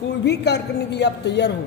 कोई भी कार्य करने के लिए आप तैयार हो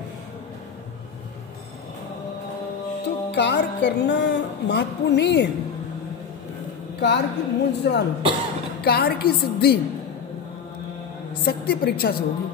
तो कार्य करना महत्वपूर्ण नहीं है। कार्य की मूल से चला लो कार्य की सिद्धि शक्ति परीक्षा से होगी।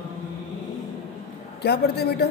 क्या पढ़ते बेटा?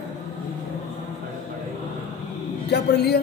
क्या पढ़ लिया?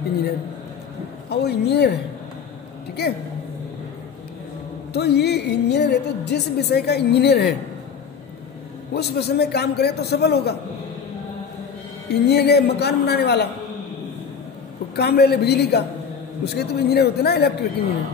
इंजीनियर। हाँ वो इंजीनियर है, ठीक है? तो ये इंजीनियर है तो जिस विषय का इंजीनियर है उस विषय में काम करे तो सफल होगा। इंजीनियर है मकान बनाने वाला, वो काम ले ले बिजली का। उसके तो इंजीनियर होते ना इलेक्ट्रिक इंजीनियर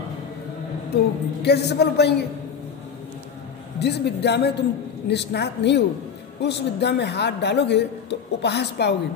तो कैसे सफल हो पाएँगे? जिस विद्या में तुम निष्णात नहीं हो, उस विद्या में हाथ डालोगे तो उपहास पाओगे।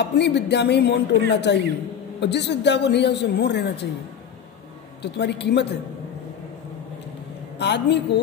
अपनी विद्या में ही मौन तोड़ना चाहिए, और जिस विद्या को नहीं जाए उसमें मौन रहना चाहिए। तो तुम्हारी कीमत है। आदमी को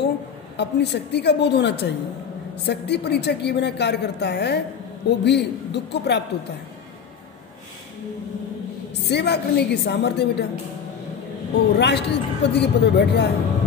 अपनी शक्ति का बोध होना चाहिए। शक्ति परीक्षा किए बिना कार्य करता है, वो भी दुख को प्राप्त होता है। सेवा करने की सामर्थ्य बेटा। वो राष्ट्रपति के पद पर बैठ रहा है।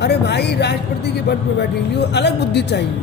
अरे भाई, राष्ट्रपति के पद पर बैठने के लिए अलग बुद्धि चाहिए।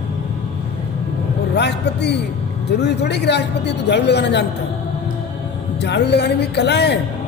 और राष्ट्रपति ज़रूरी थोड़ी कि राष्ट्रपति तो झाड़ू लगाना जानता है। झाड़ू लगाने में कला है।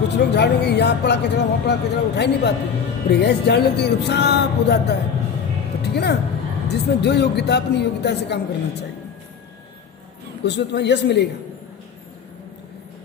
कुछ लोग झाड़ू के यहाँ पड़ा कचरा, वहाँ पड़ा कचरा, उठा ही नहीं पाते। और ऐसे झाड़ू लगती है साफ़ हो जाता है। तो ठीक है ना? जिसमें जो योग्यता, अपनी योग्यता से काम करना चाहिए। उसमें तुम्हें यश मिलेगा।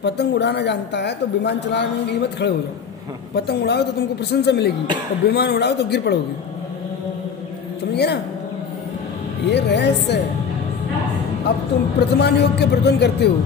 पतंग उड़ाना जानता है तो विमान चलाने में कीमत खड़े हो जाओ। पतंग उड़ाओ तो तुमको प्रशंसा मिलेगी। और विमान उड़ाओ तो गिर पड़ोगे। समझिए ना? ये रहस्य है। अब तुम प्रथमान योग के प्रवचन करते हो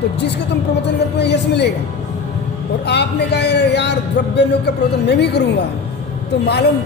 तो जिसके तुम प्रवचन करते हो, यश मिलेगा। और आपने कहा, यार द्रव्य योग का प्रवचन मैं भी करूँगा। तो मालूम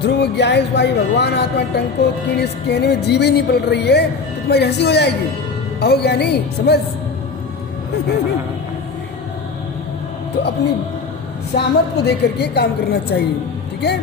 ध्रुव ज्ञास भाई भगवान आत्मा टंको कीड़ इस कहने में जीव ही नहीं पलट रही है तो तुम्हारी हँसी हो जाएगी। आओ ज्ञानी, समझ? तो अपनी सामर्थ्य को देख करके काम करना चाहिए, ठीक है?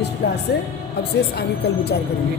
इस प्रकार से अब शेष आगे कल विचार करेंगे।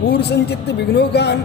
पूर्व संचित विघ्नो गान,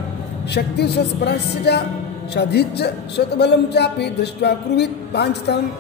शक्ति स्वस्पराश्य साधिच स्वतबलम चापी दृष्टवा कुरुवित वांछतम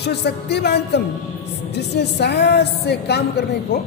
स्वशक्ति वांछतम जिसने साहस से काम करने को,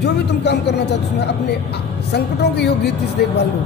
जो भी तुम काम करना चाहते हो, उसमें अपने संकटों की योग्य रीति से देखभाल लो।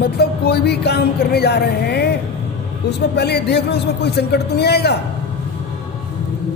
मतलब कोई भी काम करने जा रहे हैं, उसमें पहले देख लो, उसमें कोई संकट तो नहीं आएगा?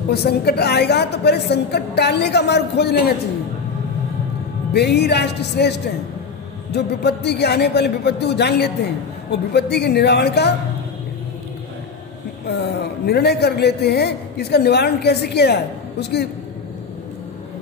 वो संकट आएगा तो पहले संकट टालने का मार्ग खोज लेना चाहिए। वे ही राष्ट्र श्रेष्ठ हैं, जो विपत्ति के आने पहले विपत्ति को जान लेते हैं, वो विपत्ति के निवारण का निर्णय कर लेते हैं कि इसका निवारण कैसे किया जाए, उसकी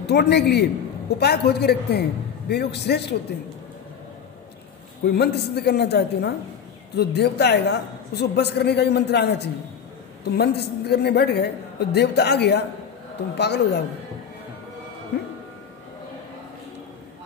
तोड़ने के लिए उपाय खोज के रखते हैं। वे लोग श्रेष्ठ होते हैं। कोई मंत्र सिद्ध करना चाहते हो ना तो जो देवता आएगा, उसको बस करने का भी मंत्र आना चाहिए। तो मंत्र सिद्ध करने बैठ गए तो देवता आ गया, तुम पागल हो जाओगे।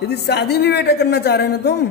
यदि शादी भी बेटा करना चाह रहे हैं ना तुम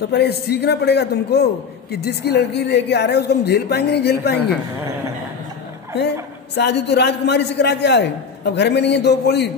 तो पहले सीखना पड़ेगा तुमको कि जिसकी लड़की लेके आ रहे हैं, उसको हम झेल पाएँगे, नहीं झेल पाएँगे। शादी तो राजकुमारी से करा के आए अब घर में नहीं है दो कोड़ी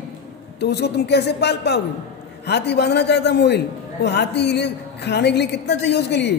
तो उसको तुम कैसे पाल पाओगे? हाथी बांधना चाहता मोहिल, वो हाथी के लिए खाने के लिए कितना चाहिए उसके लिए?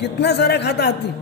कितना सारा खाता हाथी?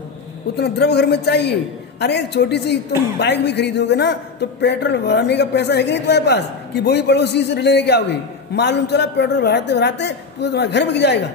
उतना द्रव घर में चाहिए। अरे, एक छोटी सी तुम बाइक भी खरीदोगे ना तो पेट्रोल भराने का पैसा है कि नहीं तुम्हारे पास? कि वही पड़ोसी से लेने के आओगे। मालूम चला पेट्रोल भराते भराते तो तुम्हारे घर बिक जाएगा।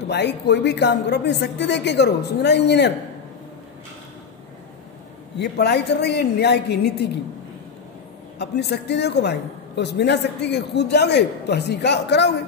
तो भाई, कोई भी काम करो, अपनी शक्ति देख के करो। सुन रहा इंजीनियर? ये पढ़ाई चल रही है न्याय की, नीति की। अपनी शक्ति देखो भाई तो उस बिना शक्ति के कूद जाओगे तो हँसी का कराओगे।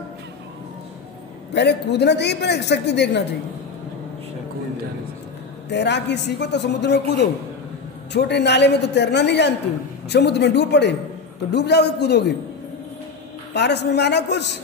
पहले कूदना चाहिए, पहले शक्ति देखना चाहिए। तैराकी सीखो तो समुद्र में कूदो। छोटे नाले में तो तैरना नहीं जानते। समुद्र में डूब पड़े तो डूब जाओगे, कूदोगे। पारस में माना कुछ?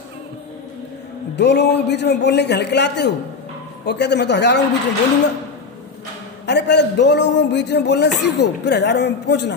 दो लोगों के बीच में बोलने के हलकलाते हो। और कहते, मैं तो हज़ारों के बीच में बोलूँगा। अरे पहले दो लोगों के बीच में बोलना सीखो, फिर हज़ारों में पहुँचना।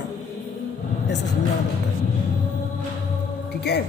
ऐसा समझाना पड़ता है ठीक है?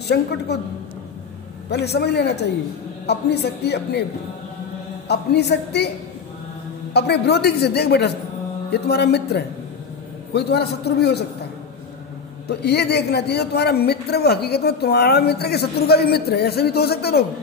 संकट को पहले समझ लेना चाहिए। अपनी शक्ति, अपने अपनी शक्ति, अपने विरोधी से देख बेटा, ये तुम्हारा मित्र है। कोई तुम्हारा शत्रु भी हो सकता है। तो ये देखना चाहिए, जो तुम्हारा मित्र वो हकीकत में तुम्हारा मित्र के शत्रु का भी मित्र है। ऐसे भी तो हो सकते लोग।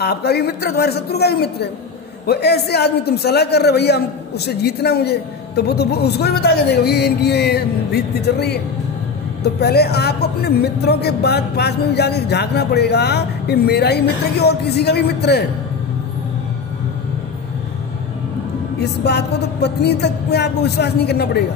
आपका भी मित्र तुम्हारे शत्रु का भी मित्र है। वो ऐसे आदमी तुम सलाह कर रहे भैया, हम उससे जीतना मुझे। तो वो तो वो उसको भी बता के देगा ये इनकी ये रीति चल रही है। तो पहले आपको अपने मित्रों के बाद पास में भी जाके झांकना पड़ेगा कि मेरा ही मित्र कि और किसी का भी मित्र है। इस बात को तो पत्नी तक में आपको विश्वास नहीं करना पड़ेगा।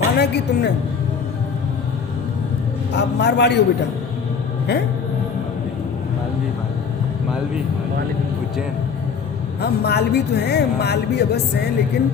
माना कि तुमने, आप मारवाड़ी हो बेटा, हैं? मालवी मालवी मालवी। उज्जैन हाँ मालवी तो है मालवी अवश्य है लेकिन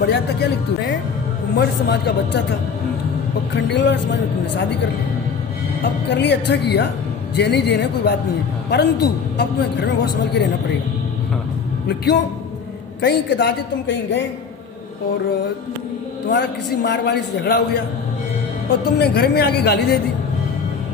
बढ़िया तक क्या लिखते हैं? उमर समाज का बच्चा था और खंडेलवाला समाज में तुमने शादी कर ली। अब कर ली अच्छा किया जैन ही जैन है कोई बात नहीं है। परंतु अब तुम्हें घर में बहुत संभल के रहना पड़ेगा। हाँ। क्यों? कहीं कदाचित तुम कहीं गए और तुम्हारा किसी मारवाड़ी से झगड़ा हो गया और तुमने घर में आके गाली दे दी।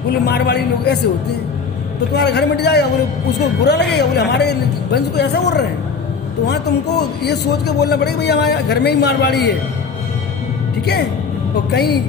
बोले मारवाड़ी लोग ऐसे होते हैं। तो तुम्हारा घर मिट जाएगा, बोले, उसको बुरा लगेगा, बोले, हमारे वंश को ऐसा बोल रहे हैं। तो वहाँ तुमको ये सोच के बोलना पड़ेगा, भैया, हमारे घर में ही मारवाड़ी है। ठीक है? और कहीं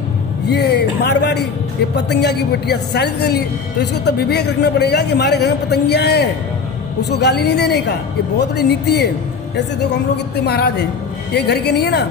ये मारवाड़ी, ये पतंगिया की बेटिया शादी दे ली तो इसको तब विवेक रखना पड़ेगा कि हमारे घर में पतंगिया है। उसको गाली नहीं देने का, ये बहुत बड़ी नीति है। जैसे देखो, हम लोग इतने महाराज हैं। ये घर के नहीं है ना?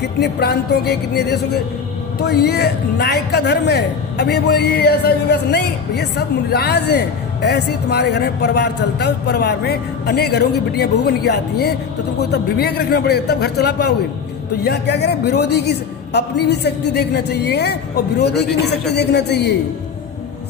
कितने प्रांतों के, कितने देशों के तो ये नायक का धर्म है। ये बोले, ये ऐसा ये वैसा नहीं, ये सब मुनिराज हैं। ऐसे तुम्हारे घर में परिवार चलता है, उस परिवार में अनेक घरों की बेटियाँ बहू बन के आती हैं तो तुमको तब विवेक रखना पड़ेगा, तब घर चला पाओगे। तो यहाँ क्या करें, विरोधी की अपनी भी शक्ति देखना चाहिए और विरोधी की भी शक्ति देखना चाहिए।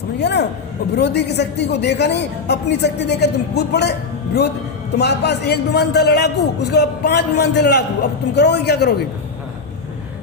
समझ गया ना? और विरोधी की शक्ति को देखा नहीं, अपनी शक्ति देखकर तुम कूद पड़े। विरोध, तुम्हारे पास एक विमान था लड़ाकू, उसके बाद पाँच विमान थे लड़ाकू। अब तुम करोगे, क्या करोगे?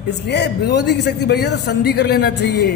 इसलिए विरोधी की शक्ति बढ़ी है तो संधि कर लेना चाहिए।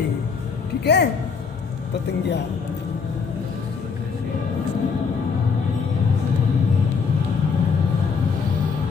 ठीक है? पतंगिया।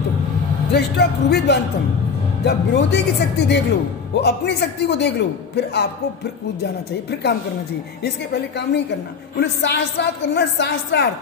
तो दृष्टा क्रूबित बांधतम जब विरोधी की शक्ति देख लो, वो अपनी शक्ति को देख लो, फिर आपको फिर कूद जाना चाहिए, फिर काम करना चाहिए। इसके पहले काम नहीं करना। बोले शास्त्रार्थ करना शास्त्रार्थ।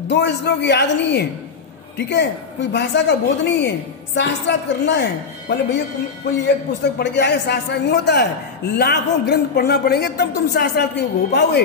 दो श्लोक याद नहीं है। ठीक है? कोई भाषा का बोध नहीं है। शास्त्रार्थ करना है। बोले भैया, कोई एक पुस्तक पढ़ के आए शास्त्रार्थ नहीं होता है। लाखों ग्रंथ पढ़ना पड़ेंगे, तब तुम शास्त्रार्थ के हो पाओगे।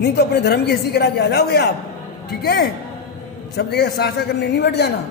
नहीं तो अपने धर्म की हिस्सी करा के आ जाओगे आप। ठीक है? सब जगह शास्त्र करने नहीं बैठ जाना।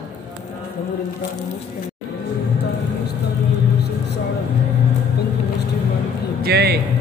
जय।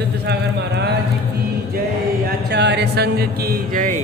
विशुद्ध सागर महाराज की जय, आचार्य संघ की जय।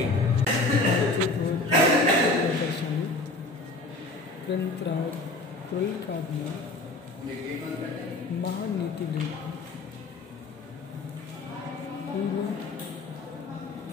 महानीति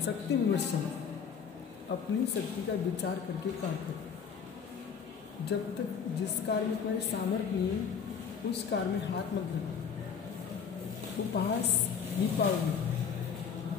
शक्ति विमर्शन अपनी शक्ति का विचार करके कार्य करो। जब तक जिस कार्य में तुम्हारी सामर्थ्य नहीं उस कार्य में हाथ मत लगाओ। उपहास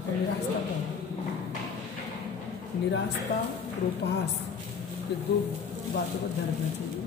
और निराशता पाओगे निराशता और उपहास ये दो बातों का ध्यान रखना चाहिए।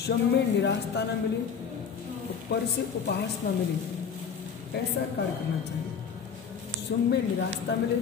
श्रम में निराशता न मिले और पर से उपहास ना मिले, ऐसा कार्य करना चाहिए। श्रम में निराशता मिले,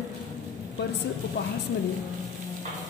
पर से उपहास मिले,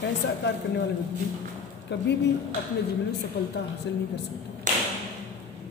ऐसा कार्य करने वाला व्यक्ति कभी भी अपने जीवन में सफलता हासिल नहीं कर सकता।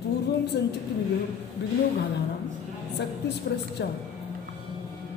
पूर्वम संचित विघ्नो विघ्नो घाधाराम शक्ति स्पृश्च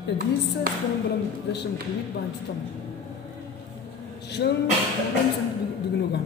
यदीश्वरम बलम दशम क्रीत स्वयं विघ्नोगाम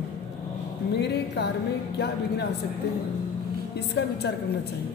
मेरे कार्य में क्या विघ्न आ सकते हैं? इसका विचार करना चाहिए।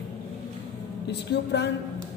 इसके उपरांत,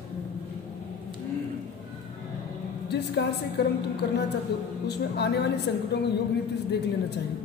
जिस कार्य से कर्म तुम करना चाहते हो, उसमें आने वाले संकटों को योग नीति से देख लेना चाहिए।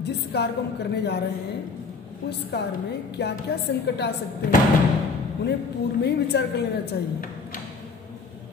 जिस कार्य को हम करने जा रहे हैं उस कार्य में क्या क्या संकट आ सकते हैं? उन्हें पूर्व में ही विचार कर लेना चाहिए।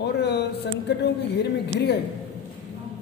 और संकटों के घेरे में घिर गए।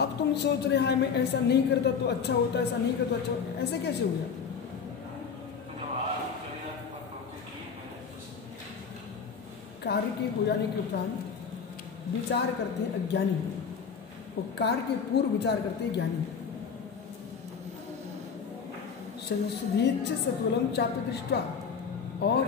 अब तुम सोच रहे हाय, मैं ऐसा नहीं करता तो अच्छा होता, ऐसा नहीं करता तो अच्छा होता। ऐसे कैसे हो गया? कार्य के हो जाने के उपरांत विचार करते हैं अज्ञानी। और कार्य के पूर्व विचार करते हैं ज्ञानी। संसदीच सत्वलम चाप्य दृष्टवा। और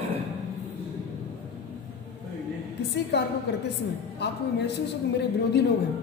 किसी कार्य को करते समय आपको महसूस हो कि मेरे विरोधी लोग हैं।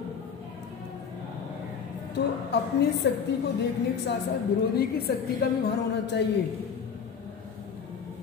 तो अपनी शक्ति को देखने के साथ साथ विरोधी की शक्ति का भी भार होना चाहिए।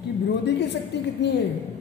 कि विरोधी की शक्ति कितनी है?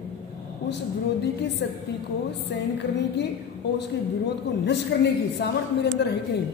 उस विरोधी की शक्ति को सहन करने की और उसके विरोध को नष्ट करने की सामर्थ्य मेरे अंदर है कि नहीं?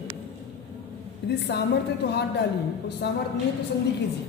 यदि सामर्थ्य तो हाथ डालिए, और सामर्थ्य नहीं तो संधि कीजिए।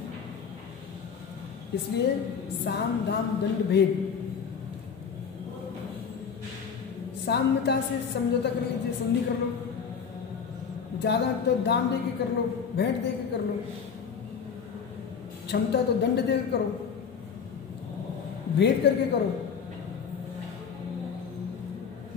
इसलिए साम धाम दंड, भेद। साम्यता से समझौता कर लीजिए संधि कर लो। ज़्यादा तो दाम दे के कर लो, भेंट दे के कर लो। क्षमता तो दंड दे के करो। भेद करके करो।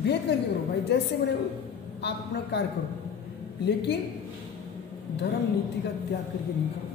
भेद करके करो। भाई, जैसे बने आप अपना कार्य करो। लेकिन धर्म नीति का त्याग करके नहीं करो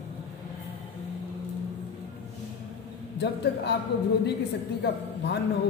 जब तक आपको विरोधी की शक्ति का भान न हो,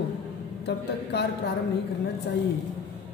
तब तक कार्य प्रारंभ नहीं करना चाहिए।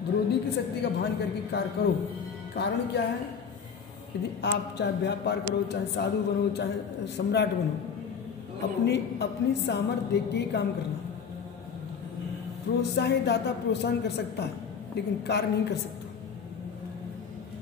विरोधी की शक्ति का भान करके कार्य करो। कारण क्या है? यदि आप चाहे व्यापार करो, चाहे साधु बनो, चाहे सम्राट बनो, अपनी अपनी सामर्थ्य देख के ही काम करना। प्रोत्साहित दाता प्रोत्साहन कर सकता है, लेकिन कार्य नहीं कर सकता।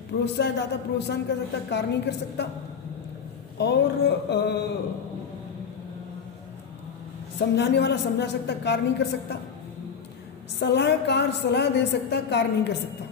प्रोत्साहित दाता प्रोत्साहन कर सकता, कार नहीं कर सकता। और समझाने वाला समझा सकता, कार नहीं कर सकता। सलाहकार सलाह दे सकता, कार नहीं कर सकता।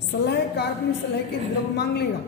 सलाहकार अपनी सलाह के द्रव्य मांग लेगा।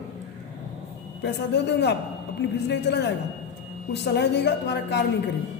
पैसा दे देंगे आप, अपनी फ़ीस लेकर चला जाएगा। कुछ सलाह देगा, तुम्हारा कार नहीं करेगा।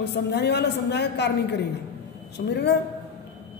और समझाने वाला समझाएगा, कार नहीं करेगा। समझ रहे ना?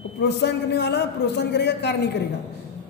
प्रोत्साहन करने वाला, प्रोत्साहन करेगा, कार नहीं करेगा।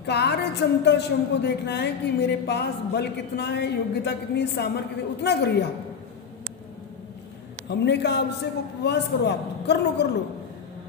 कार्य क्षमता स्वयं को देखना है कि मेरे पास बल कितना है, योग्यता कितनी सामर्थ्य कितनी उतना करिए आप। हमने कहा अवश्य को उपवास करो आप, कर लो कर लो।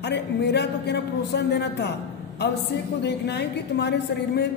अरे, मेरा तो कहना प्रोत्साहन देना था। अवश्य को देखना है कि तुम्हारे शरीर में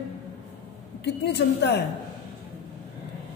कितनी क्षमता है।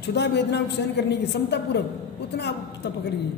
क्षुदा वेदना को सहन करने की क्षमता पूर्वक उतना आप तप करिए।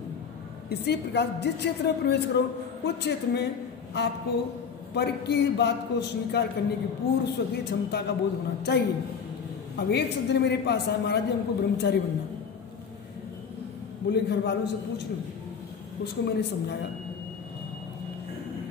इसी प्रकार जिस क्षेत्र में प्रवेश करो, उस क्षेत्र में आपको पर की बात को स्वीकार करने की पूर्व स्वकीय क्षमता का बोध होना चाहिए। अब एक सज्जन मेरे पास आए महाराज जी, हमको ब्रह्मचारी बनना बोले घर वालों से पूछ लो। उसको मैंने समझाया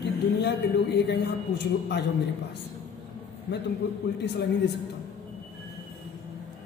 कि दुनिया के लोग एक है, यहाँ पूछ लो, आ जाओ मेरे पास। मैं तुमको उल्टी सलाह नहीं दे सकता।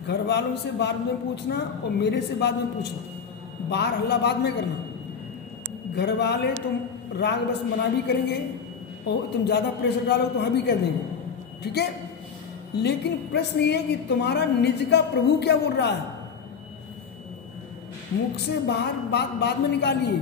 घर वालों से बाद में पूछना और मेरे से बाद में पूछना। बाहर हल्ला बाद में करना। घर वाले तुम राग बस मना भी करेंगे और तुम ज़्यादा प्रेशर डालो तो हम भी कर देंगे। ठीक है? लेकिन प्रश्न ये है कि तुम्हारा निज का प्रभु क्या बोल रहा है? मुख से बाहर बात बाद में निकालिए।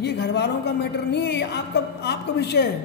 ये घर वालों का मैटर नहीं है आपका आपका विषय है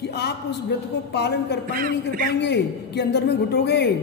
कि आप उस व्रत को पालन कर पाएँगे, नहीं कर पाएँगे, कि अंदर में घुटोगे,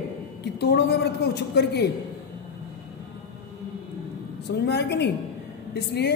कि तोड़ोगे व्रत को छुप करके। समझ में आया कि नहीं? इसलिए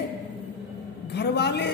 घर वाले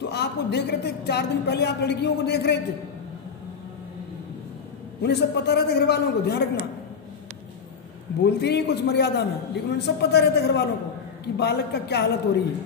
तो आपको देख रहे थे, चार दिन पहले आप लड़कियों को देख रहे थे। उन्हें सब पता रहता घर वालों को, ध्यान रखना। बोलती नहीं कुछ मर्यादा में, लेकिन उन्हें सब पता रहता घर वालों को कि बालक का क्या हालत हो रही है।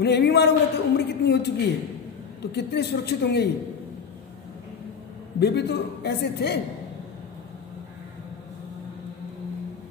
उन्हें भी मालूम रहता उम्र कितनी हो चुकी है तो कितने सुरक्षित होंगे ये। बेबी तो ऐसे थे।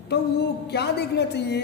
तो वो क्या देखना चाहिए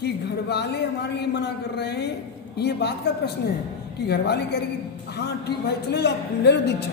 कि घर वाले हमारे लिए मना कर रहे हैं ये बात का प्रश्न है कि घर वाले कह रहे कि हाँ ठीक भाई, चले जाओ ले लो दीक्षा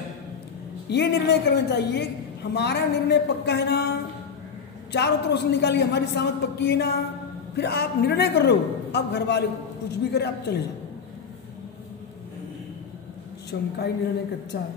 ये निर्णय करना चाहिए, हमारा निर्णय पक्का है ना? चारों तरफ़ से निकालिए, हमारी सामत पक्की है ना? फिर आप निर्णय कर रहे हो। अब घर वाले कुछ भी करे, आप चले जाओ। शंकाई निर्णय, कच्चा। है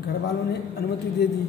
घर वालों ने अनुमति दे दी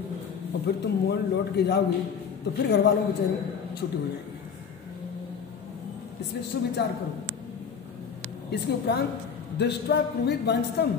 और फिर तुम मोड़ लौट के जाओगे तो फिर घर वालों की चैन छुट्टी हो जाएगी। इसलिए सुविचार करो। इसके उपरांत दृष्टा प्रवृत्त वांछतम।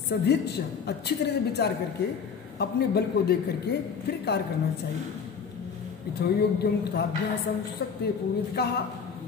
सदिच अच्छी तरह से विचार करके, अपने बल को देख करके फिर कार्य करना चाहिए। इथो योग्यम कृताभ्यासम शक्ति पूर्वित कहा,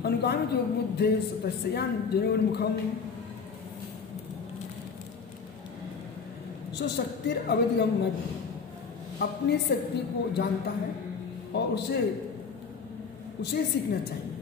अनुगामित योग बुद्धे सतस्यान जनोन्मुखम। सो शक्तिर अविधिगम मत अपनी शक्ति को जानता है और उसे उसे सीखना चाहिए।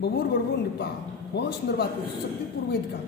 बबूर बरबूर नृपा बहुत सुंदर बात है शक्ति पूर्वेद का।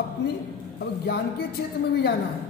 अपनी, अब ज्ञान के क्षेत्र में भी जाना है।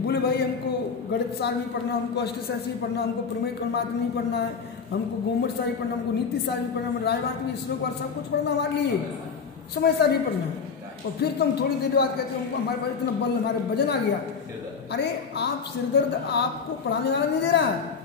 बोले भाई, हमको गणित सार नहीं पढ़ना हमको अष्टशास्त्री पढ़ना हमको प्रमेय कर्मात नहीं पढ़ना है, हमको गोमर सारी पढ़ना हमको नीति सार भी पढ़ना रायवाद भी, श्लोक वार सब कुछ पढ़ना हमारे लिए। समय सार भी पढ़ना और फिर तुम थोड़ी देर बाद कहते हो, हमको हमारे पास इतना बल, हमारे वज़न आ गया। अरे, आप सिरदर्द आपको पढ़ाने वाला नहीं दे रहा है।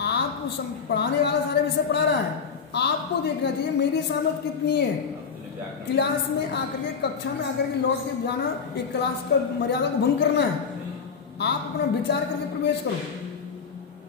आप पढ़ाने वाला सारे विषय पढ़ा रहा है। आपको देखना चाहिए, मेरी सामर्थ कितनी है। क्लास में आकर के, कक्षा में आकर के लौट के जाना, एक क्लास का मर्यादा को भंग करना है। आप अपना विचार करके प्रवेश करो।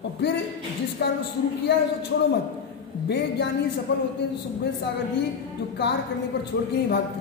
और फिर जिस कार्य को शुरू किया है, उसे छोड़ो मत। बेज्ञानी सफल होते हैं सुखदेव सागर जी, जो कार्य करने पर छोड़ के नहीं भागते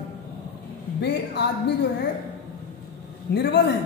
बे आदमी जो है, निर्बल है।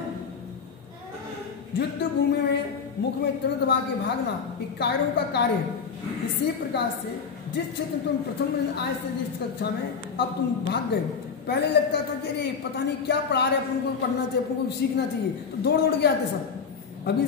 युद्ध भूमि में, मुख में तृण दबा के भागना एक कार्यों का कार्य इसी प्रकार से जिस क्षेत्र में तुम प्रथम आए थे, जिस कक्षा में, अब तुम भाग गए। पहले लगता था कि अरे, पता नहीं क्या पढ़ा रहे अपन को पढ़ना चाहिए, अपन को सीखना चाहिए। तो दौड़ दौड़ के आते सब। अभी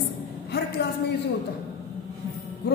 हर क्लास में ऐसे होता।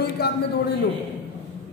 है काप में दौड़े लोग।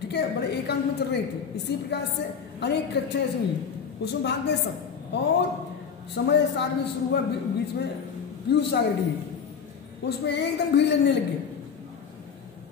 ठीक है? बड़े एकांत में चल रही थी। इसी प्रकार से अनेक कक्षाएँ ऐसी हुई। उसमें भाग गए सब। और समय सार में शुरू हुआ बीच में पीयूष सागर के लिए। उसमें एकदम भीड़ लगने लग। गई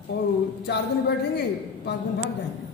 और चार दिन बैठेंगे, पाँच दिन भाग जाएँगे।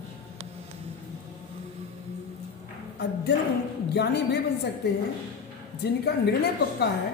अध्ययन ज्ञानी वे बन सकते हैं जिनका निर्णय पक्का है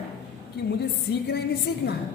कि मुझे सीखना ही नहीं सीखना है।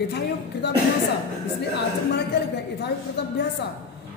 यथायोग कृताभ्यासा इसलिए आचरण हमारा क्या लिखा है? यथायोग कृताभ्यासा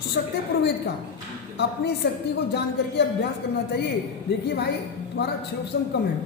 सुशक्ति पूर्वेद का अपनी शक्ति को जान करके अभ्यास करना चाहिए। देखिए भाई तुम्हारा क्षोभसम कम है।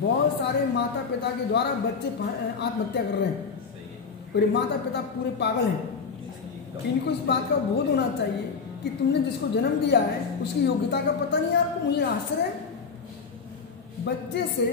बहुत सारे माता पिता के द्वारा बच्चे आत्महत्या कर रहे हैं। और माता पिता पूरे पागल हैं। इनको इस बात का बोध होना चाहिए कि तुमने जिसको जन्म दिया है, उसकी योग्यता का पता नहीं आपको, मुझे आश्चर्य है। बच्चे से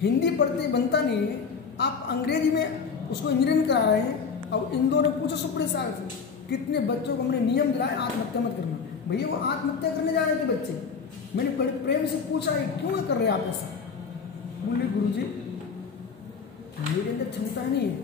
हिंदी पढ़ते बनता नहीं है। आप अंग्रेज़ी में उसको इंजीनियरिंग करा रहे हैं और इन दोनों पूछो सुप्रीम सागर से, कितने बच्चों को हमने नियम दिलाए आत्महत्या मत करना। भैया, वो आत्महत्या करने जा रहे थे बच्चे। मैंने बड़े प्रेम से पूछा है क्यों कर रहे आप ऐसा? बोले गुरु जी मेरे अंदर क्षमता नहीं है।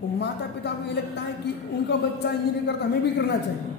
वो माता पिता को ये लगता है कि उनका बच्चा इंजीनियरिंग करता हमें भी करना चाहिए।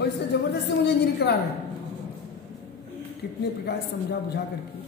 और इसलिए ज़बरदस्ती मुझे इंजीनियर करा रहे हैं। कितने प्रकार समझा बुझा करके।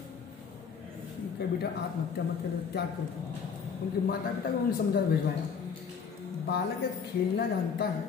कि बेटा, आत्महत्या मत कर, त्याग कर दो उनके माता पिता को उन्हें समझा भिजवाया। बालक खेलना जानता है।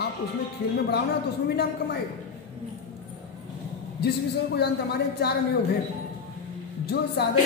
आप उसमें खेल में बढ़ाओ ना तो उसमें भी नाम कमाएगा जिस विषय को जानता हमारे चार नियोग हैं। जो साधक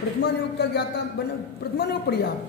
प्रथमा नियोग का ज्ञाता बने, प्रथमा नियोग पढ़िए आप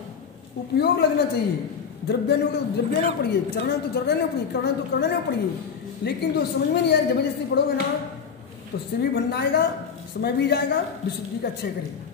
उपयोग लगना चाहिए। द्रव्यानुयोग तो द्रव्यानुयोग पढ़िए। चरण तो चरण पढ़िए, करण तो करण पढ़िए। लेकिन जो समझ में नहीं आया ज़बरदस्ती पढ़ोगे ना तो सिर भी बनना आएगा, समय भी जाएगा, विशुद्धि का क्षय करेगा।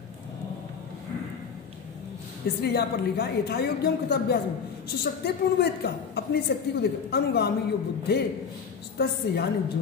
इसलिए यहाँ पर लिखा है यथायोग्यम कृताभ्यास। में सुशक्तिपूर्ण वेद का, अपनी शक्ति को देख, अनुगामी यो बुद्धे, तस्य यानी जो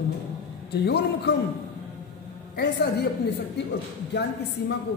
जयोन्मुखम ऐसा ही अपनी शक्ति और ज्ञान की सीमा को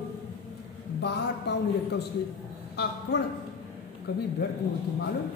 बाहर पाँव नहीं रखता, उसके आक्रमण कभी व्यर्थ नहीं होती। मालूम?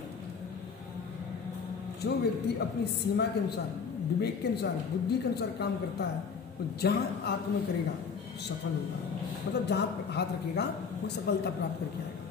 जो व्यक्ति अपनी सीमा के अनुसार, विवेक के अनुसार, बुद्धि के अनुसार काम करता है, वो जहाँ आत्म करेगा, सफल होगा। मतलब जहाँ हाथ रखेगा वो सफलता प्राप्त करके आएगा।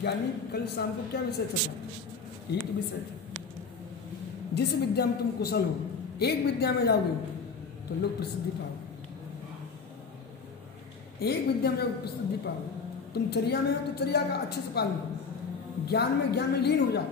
ज्ञानी कल शाम को क्या विषय चल रहा यही तो विषय। था जिस विद्या में तुम कुशल हो, एक विद्या में जाओगे तो लोग प्रसिद्धि पाओगे। एक विद्या में जाओगे, प्रसिद्धि पाओगे। तुम चर्या में हो तो चर्या का अच्छे से पालन करो। ज्ञान में ज्ञान में लीन हो जाओ।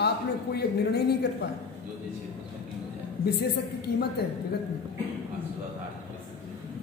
आपने कोई एक निर्णय नहीं कर पाया। विशेषक की कीमत है जगत में।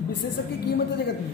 विशेषक की कीमत है जगत में।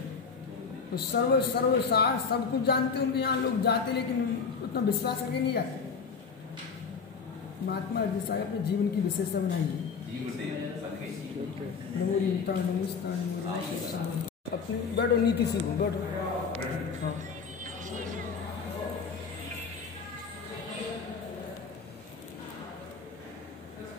तो सर्व सर्व सार सब कुछ जानते हैं उनके यहाँ लोग जाते लेकिन उतना विश्वास करके नहीं जाते महात्मा जी साहब अपने जीवन की विशेषता बनाई है अपनी बैठो नीति सीखो बैठो।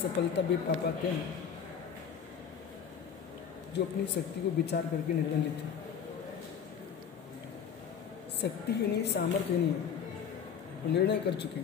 सफलता भी पा पाते हैं, जो अपनी शक्ति को विचार करके निर्णय लेते हैं। शक्ति ही नहीं, सामर्थ्य नहीं है। निर्णय कर चुके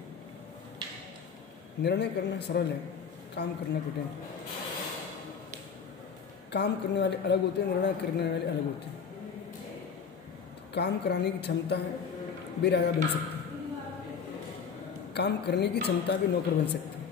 निर्णय करना सरल है, काम करना कठिन काम करने वाले अलग होते हैं, निर्णय करने वाले अलग होते हैं। तो काम कराने की क्षमता है भी राजा बन सकते काम करने की क्षमता भी नौकर बन सकते हैं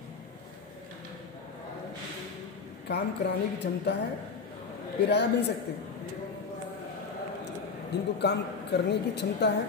काम कराने की क्षमता है वे राजा बन सकते। हैं जिनको काम करने की क्षमता है,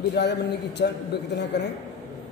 वे राजा बनने की इच्छा कितना करें,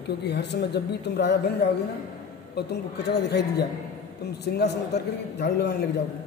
क्योंकि हर समय जब भी तुम राजा बन जाओगे ना, और तुमको कचरा दिखाई दी जाए तुम सिंहासन उतर करके झाड़ू लगाने लग जाओगे।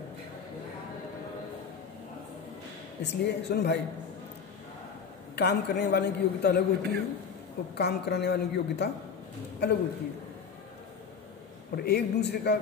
इसलिए सुन भाई, काम करने वाले की योग्यता अलग होती है, और काम कराने वाले की योग्यता अलग होती है। और एक दूसरे का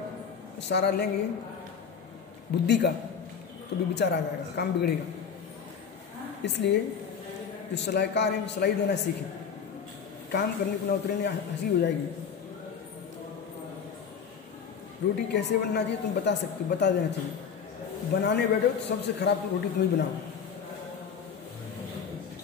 सारा लेंगे, बुद्धि का तो भी विचार आ जाएगा, काम बिगड़ेगा। इसलिए जो सलाहकार है सलाही देना सीखे। काम करने को ना उतरे नहीं हँसी हो जाएगी। रोटी कैसे बनना चाहिए, तुम बता सकते हो, बता देना चाहिए। बनाने बैठो तो सबसे खराब तो रोटी तुम ही बनाओ।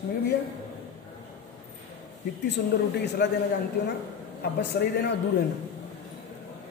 समझ भैया? जितनी सुंदर रोटी की सलाह देना जानती हो ना, आप बस सलाही देना और दूर रहना।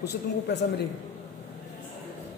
उससे तुमको पैसा मिलेगा।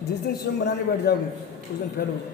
जिस दिन स्वयं बनाने बैठ जाओगे, उस दिन फेल होगा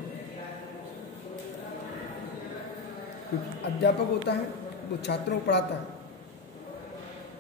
क्योंकि अध्यापक होता है, वो छात्रों को पढ़ाता है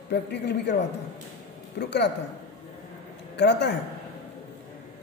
प्रैक्टिकल भी करवाता है प्रूव कराता है कराता है।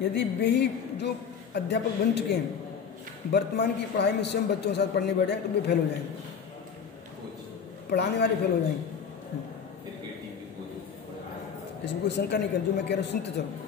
यदि वे ही जो अध्यापक बन चुके हैं, वर्तमान की पढ़ाई में स्वयं बच्चों के साथ पढ़ने बैठ जाए तो वे फेल हो जाएँगे। पढ़ाने वाले फेल हो जाएँगे। इसमें कोई शंका नहीं कर, जो मैं कह रहा हूँ, सुनते चलो।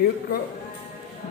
एक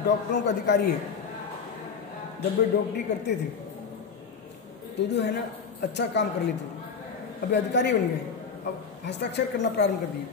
डॉक्टरों का अधिकारी है। जब वे डॉक्टरी करते थे तो जो है ना अच्छा काम कर लेते। अभी अधिकारी बन गए। अब हस्ताक्षर करना प्रारंभ कर दिए।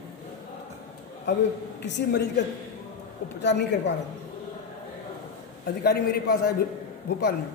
अब किसी मरीज़ का उपचार नहीं कर पा रहा अधिकारी मेरे पास आए भोपाल में।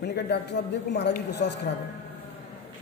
मैंने कहा, डॉक्टर साहब, देखो, महाराज जी का स्वास्थ्य खराब है।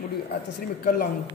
बोली तस्वीर में कल लाऊँगा।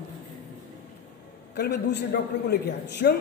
कल मैं दूसरे डॉक्टर को लेके आया। स्वयं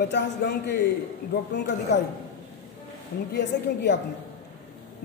पचास गाँव के डॉक्टरों का अधिकारी। उनकी ऐसा क्यों किया आपने?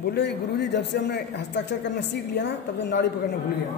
बोले, गुरुजी, जब से हमने हस्ताक्षर करना सीख लिया ना, तब से नाड़ी पकड़ना भूल गया।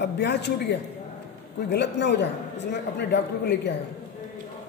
अभ्यास छूट गया। कोई गलत ना हो जाए, इसलिए मैं अपने डॉक्टर को लेके आया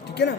ठीक है ना?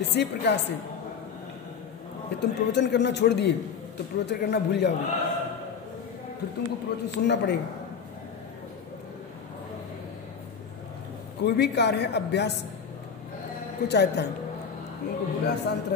इसी प्रकार से, ये तुम प्रवचन करना छोड़ दिए तो प्रवचन करना भूल जाओगे। फिर तुमको प्रवचन सुनना पड़ेगा। कोई भी कार्य है अभ्यास को चाहता है। उनको बुरा शांत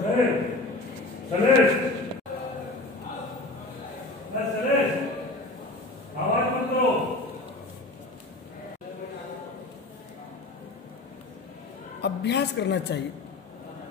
अभ्यास करना चाहिए।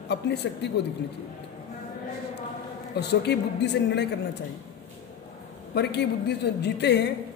अपनी शक्ति को दिखनी चाहिए। और स्वकी बुद्धि से निर्णय करना चाहिए। पर की बुद्धि जो जीते हैं,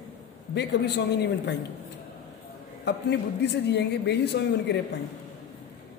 वे कभी स्वामी नहीं बन पाएँगे। अपनी बुद्धि से जिएँगे वे ही स्वामी बन के रह पाएँगे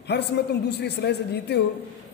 हर समय तुम दूसरी सलाह से जीते हो,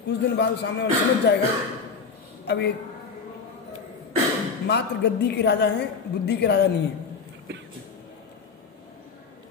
कुछ दिन बाद सामने वाला समझ जाएगा, अब एक मात्र गद्दी के राजा हैं, बुद्धि के राजा नहीं है।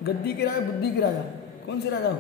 गद्दी के राजा, बुद्धि के राजा। कौन से राजा हो?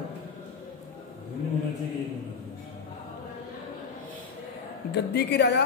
गद्दी के राजा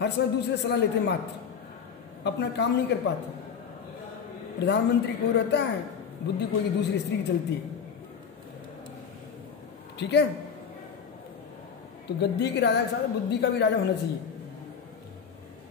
हर समय दूसरे सलाह लेते मात्र। अपना काम नहीं कर पाते। प्रधानमंत्री कोई रहता है बुद्धि कोई की दूसरी स्त्री की चलती है। ठीक है? तो गद्दी के राजा के साथ बुद्धि का भी राजा होना चाहिए।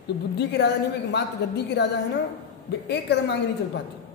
तो बुद्धि के राजा नहीं मात्र गद्दी के राजा है ना, वे एक कदम आगे नहीं चल पाते।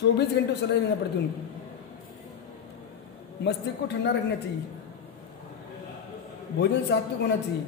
चौबीस घंटे सलाह लेना पड़ती उनको। मस्तिष्क को ठंडा रखना चाहिए। भोजन सात्विक होना चाहिए।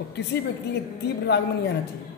और किसी व्यक्ति के तीव्र राग में नहीं आना चाहिए।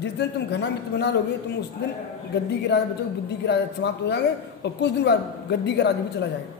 जिस दिन तुम घना मित्र बना लोगे, तुम उस दिन गद्दी के राजा बचोगे, बुद्धि के राजा समाप्त हो जाएँगे और कुछ दिन बाद गद्दी का राजा भी चला जाएगा।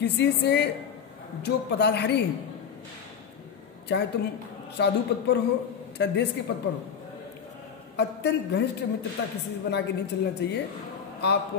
किसी से जो पदाधारी है, चाहे तुम साधु पद पर हो, चाहे देश के पद पर हो, अत्यंत घनिष्ठ मित्रता किसी से बना के नहीं चलना चाहिए। आप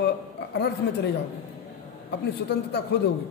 अनर्थ में चले जाओगे, अपनी स्वतंत्रता खो दोगे।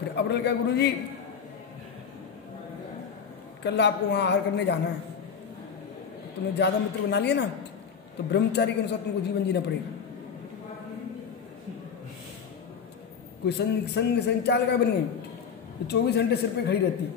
फिर अप्रैल का गुरु जी कल आपको वहाँ आहार करने जाना है। तुमने ज़्यादा मित्र बना लिए ना तो ब्रह्मचारी के अनुसार तुमको जीवन जीना पड़ेगा। कोई संग संग संचालक बन गई तो चौबीस घंटे सिर पे खड़ी रहती। है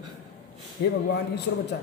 हे भगवान, ईश्वर बच्चा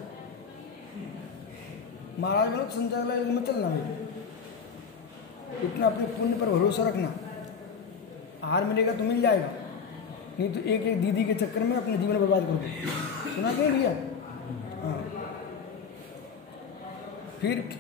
महाराज बनो संचालक में चलना भाई। इतना अपने पुण्य पर भरोसा रखना। आहार मिलेगा तो मिल जाएगा। नहीं तो एक एक दीदी के चक्कर में अपने जीवन बर्बाद करोगे सुना क्यों भैया हाँ फिर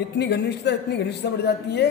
इतनी घनिष्ठता इतनी घनिष्ठता बढ़ जाती है।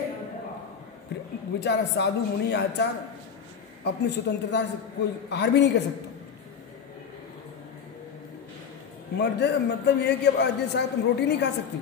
फिर बेचारा साधु, मुनि, आचार अपनी स्वतंत्रता से कोई आहार भी नहीं कर सकता। मर्ज मतलब ये कि अब जैसा तुम रोटी नहीं खा सकती।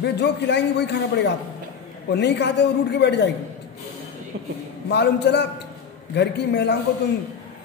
वे जो खिलाएँगे वही खाना पड़ेगा आपको। और नहीं खाते वो रूट के बैठ जाएगी। मालूम चला, घर की महिलाओं को तुम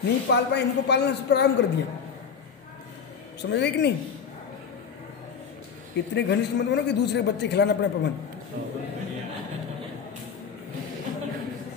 नहीं पाल पाए, इनको पालना प्रारंभ कर दिया। समझ रहे कि नहीं? इतने घनिष्ठ मत बनो कि दूसरे बच्चे खिलाना पड़े पवन।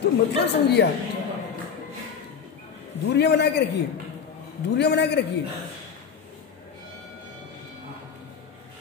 तो मतलब समझिए आप। दूरियाँ बना के रखिए। दूरियाँ बना के रखिए।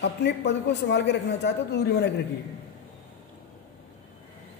अपने पद को संभाल के रखना चाहते हो तो दूरी बना के रखिए।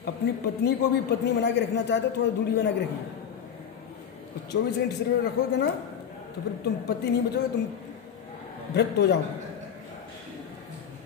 अपनी पत्नी को भी पत्नी बना के रखना चाहते हो थोड़ा दूरी बना के रखिए। तो चौबीस घंटे सिर रखोगे ना तो फिर तुम पति नहीं बचोगे, तुम भ्रत हो जाओ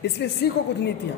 इसलिए सीखो कुछ नीतियाँ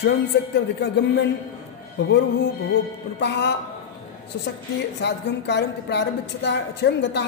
स्वयं सत्य गम्यन भगोर्भु भगो पुनः सुशक्ति साधकम कार्यम प्रारंभिता क्षम गता।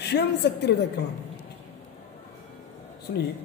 स्वयं शक्ति रोधक सुनिए,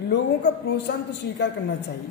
लोगों का प्रोत्साहन तो स्वीकार करना चाहिए,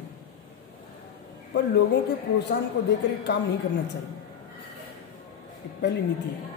पर लोगों के प्रोत्साहन को देकर काम नहीं करना चाहिए। एक पहली नीति है।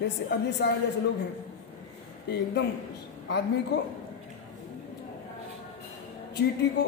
जैसे अभी सारा जैसे लोग हैं, ये एकदम आदमी को, चीटी को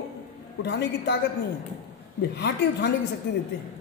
उठाने की ताकत नहीं है। वे हाथी उठाने की शक्ति देते हैं।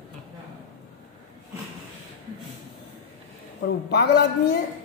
पर वो पागल आदमी है,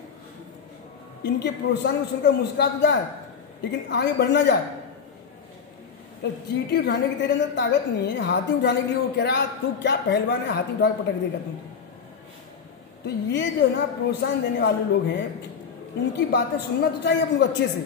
इनके प्रोत्साहन को सुनकर मुस्कुरा तो जाए, लेकिन आगे बढ़ना जाए तो चीटी उठाने की तेरे अंदर ताकत नहीं है, हाथी उठाने के लिए वो कह रहा, तू क्या पहलवान है, हाथी उठा पटक देगा तुम? तो ये जो है ना, प्रोत्साहन देने वाले लोग हैं, उनकी बातें सुनना तो चाहिए अपने अच्छे से,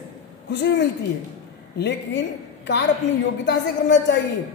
खुशी भी मिलती है, लेकिन कार्य अपनी योग्यता से करना चाहिए।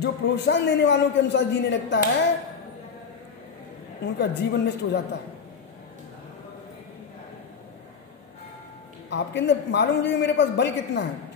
जो प्रोत्साहन देने वालों के अनुसार जीने लगता है, उनका जीवन नष्ट हो जाता है। आपके अंदर मालूम मुझे मेरे पास बल कितना है।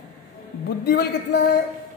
बुद्धि बल कितना है?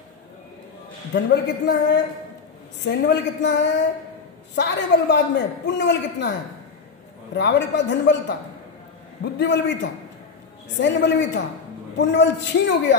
धन बल कितना है? सैन्य बल कितना है? सारे बल बाद में पुण्य बल कितना है? रावण के पास धन बल था बुद्धि बल भी था सैन्य बल भी था पुण्य बल छीन हो गया,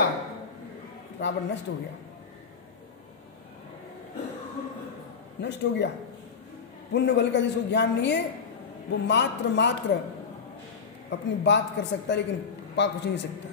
रावण नष्ट हो गया। नष्ट हो गया। पुण्य बल का जिसको ज्ञान नहीं है, वो मात्र मात्र अपनी बात कर सकता है, लेकिन पा कुछ नहीं सकता।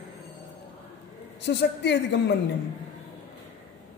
सुशक्ति अधिगम्यम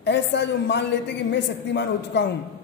ऐसा जो मान लेते कि मैं शक्तिमान हो चुका हूँ,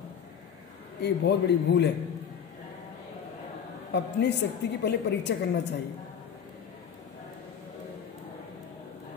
ये बहुत बड़ी भूल है। अपनी शक्ति की पहले परीक्षा करना चाहिए।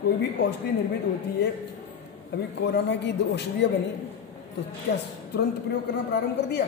कोई भी औषधि निर्मित होती है, अभी कोरोना की दो औषधियाँ बनी तो क्या तुरंत प्रयोग करना प्रारंभ कर दिया?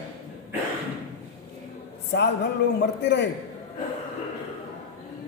साल भर लोग मरते रहे,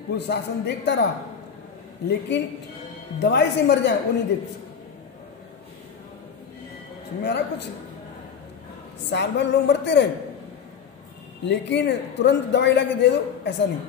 वो शासन देखता रहा, लेकिन दवाई से मर जाए, वो नहीं देख मेरा कुछ साल भर लोग मरते रहे, लेकिन तुरंत दवाई ला के दे दो, ऐसा नहीं।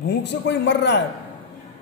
भूख से कोई मर रहा है,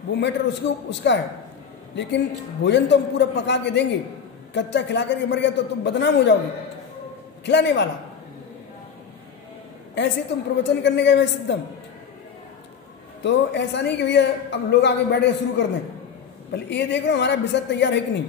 वो मैटर उसको, उसका है। लेकिन भोजन तो हम पूरा पका के देंगे, कच्चा खिला करके मर गया तो तुम बदनाम हो जाओगे। खिलाने वाला। ऐसे तुम प्रवचन करने गए मैं सिद्धम। तो ऐसा नहीं कि भैया, अब लोग आगे बैठे शुरू कर दें। पहले ये देख लो, हमारा विषय तैयार है कि नहीं?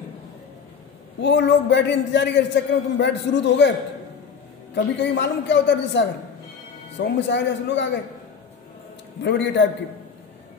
वो लोग बैठे, इंतज़ार के चक्कर में तुम बैठ शुरू तो हो गए। कभी कभी मालूम क्या होता है सागर? सौम्य सागर जैसे लोग आ गए बड़े टाइप के।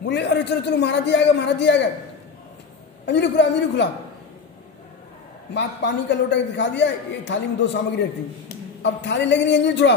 बोले, अरे चलो चलो, महाराज जी आ गए, महाराज जी आ गए। अंजलि खुला अंजलि खुला। मात पानी का लोटा दिखा दिया एक थाली में दो सामग्री रखती अब थाली लगी नहीं, अंजलि, छुड़ा।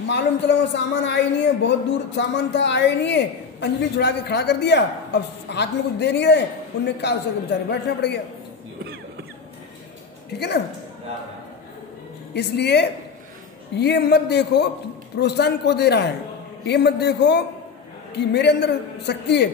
मालूम चला वो सामान आया नहीं है, बहुत दूर सामान था, आया नहीं है। अंजलि छुड़ा के खड़ा कर दिया। अब हाथ में कुछ दे नहीं रहे। उनने कहा उसे बेचारे बैठना पड़ गया ठीक है ना? इसलिए ये मत देखो, प्रोत्साहन को दे रहा है। ये मत देखो कि मेरे अंदर शक्ति है।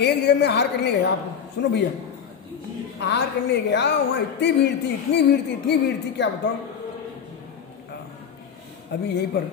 एक जगह में हार करने गया। आप सुनो भैया। हार करने गया, वहाँ इतनी भीड़ थी, इतनी भीड़ थी, इतनी भीड़ थी, क्या बताओ अभी यहीं पर।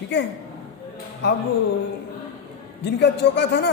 ठीक है? अब जिनका चौका था ना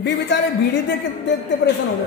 भी बेचारे भीड़ी देख, देखते परेशान हो गए।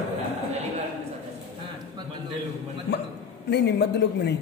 नहीं नहीं मध्यलोक में नहीं।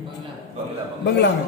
बंगला में।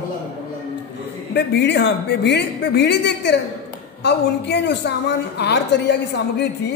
बे भीड़ी हाँ बे भीड़ बे भीड़ी देखते रहे। अब उनके जो सामान, आहार चरिया की सामग्री थी,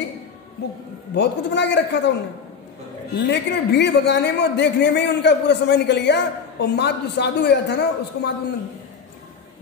वो बहुत कुछ बना के रखा था उन्होंने। लेकिन भीड़ भगाने में और देखने में ही उनका पूरा समय निकल गया। और मात जो साधु गया था ना, उसको मात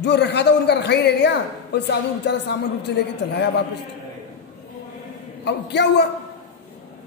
जो रखा था उनका रखा ही रह गया और साधु बेचारा सामान रूप से लेके चलाया वापस। अब क्या हुआ?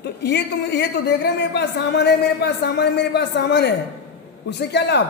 तो ये तुम, ये तो देख रहे मेरे पास सामान है, मेरे पास सामान है, मेरे पास सामान है। उससे क्या लाभ?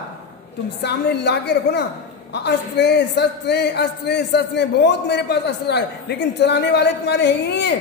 तुम सामने ला के रखो ना। अस्त्र शस्त्र अस्त्र शस्त्र बहुत मेरे पास अस्त्र है लेकिन चलाने वाले तुम्हारे है ही नहीं है।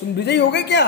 तुम विजयी हो गए क्या?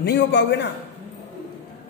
नहीं हो पाओगे ना।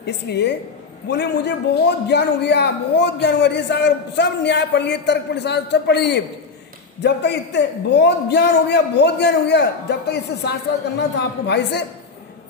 इसलिए बोले, मुझे बहुत ज्ञान हो गया, बहुत ज्ञान हो गया अगर सब न्याय पढ़ लिए, तर्क पढ़ सब पढ़ लिए, जब तक इतने, बहुत ज्ञान हो गया, बहुत ज्ञान हो गया, जब तक इससे शास्त्र करना था आपको भाई से,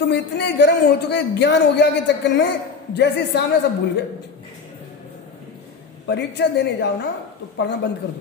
तुम इतने गर्म हो चुके, ज्ञान हो गया के चक्कर में, जैसे सामने सब भूल गए। परीक्षा देने जाओ ना तो पढ़ना बंद कर दो।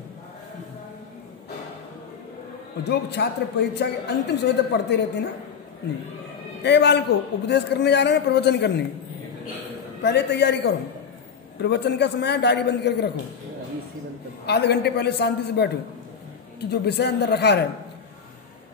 जो छात्र परीक्षा के अंतिम समय तक पढ़ते रहते ना, नहीं, ए बाल को उपदेश करने जा रहे हैं, प्रवचन करने। पहले तैयारी करो। प्रवचन का समय डायरी बंद करके रखो। आधे घंटे पहले शांति से बैठो कि जो विषय अंदर रखा है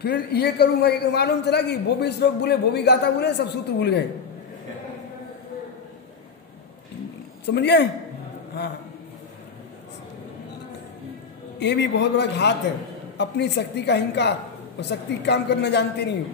फिर ये करूँगा, ये मालूम चला कि वो भी श्लोक बोले वो भी गाता बोले सब सूत्र भूल गए। समझिए? हाँ। ये भी बहुत बड़ा घात है। अपनी शक्ति का हिंकार, और शक्ति काम करना जानते नहीं हो।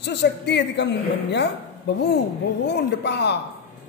सुशक्ति यदि कम बनिया बबू बहु नृपा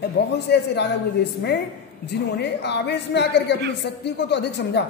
बहुत से ऐसे राजा हुए देश में, जिन्होंने आवेश में आकर के अपनी शक्ति को तो अधिक समझा।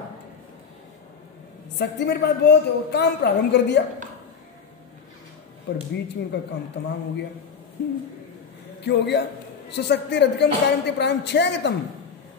शक्ति मेरे पास बहुत और काम प्रारंभ कर दिया। पर बीच में उनका काम तमाम हो गया। क्यों हो गया? सुशक्ति रधिकम कारण ते प्रारंभ क्षयगतम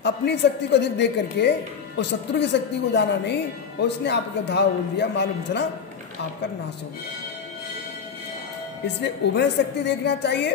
अपनी शक्ति को अधिक देख करके और शत्रु की शक्ति को जाना नहीं और उसने आपका धाव बोल दिया, मालूम चला आपका नाश हो गया। इसलिए उभय शक्ति देखना चाहिए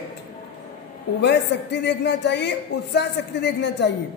उभय शक्ति देखना चाहिए उत्साह शक्ति देखना चाहिए।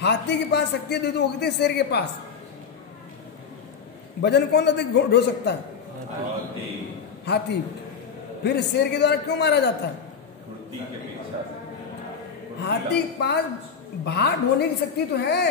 हाथी के पास शक्ति दे दो शेर के पास। वज़न कौन अधिक ढो सकता है? हाथी। फिर शेर के द्वारा क्यों मारा जाता है? हाथी के पास भार ढोने की शक्ति तो है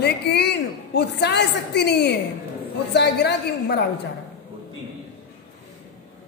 लेकिन उत्साह शक्ति नहीं है। उत्साह गिरा कि मरा बेचारा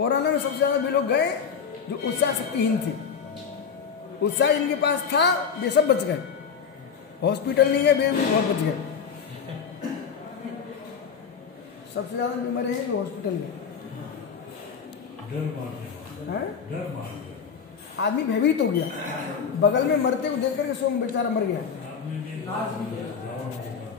कोरोना में सबसे ज़्यादा भी लोग गए जो उत्साह शक्तिहीन थे। उत्साह जिनके पास था वे सब बच गए। हॉस्पिटल नहीं गए वे भी बहुत बच गए। सबसे ज़्यादा बीमारी है जो हॉस्पिटल में। आदमी भयभीत हो गया। बगल में मरते को देख करके सोम बेचारा मर गया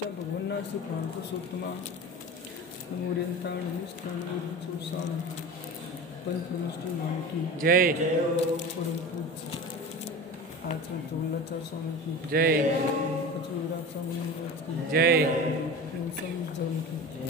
भगवान से प्रांत सुतमा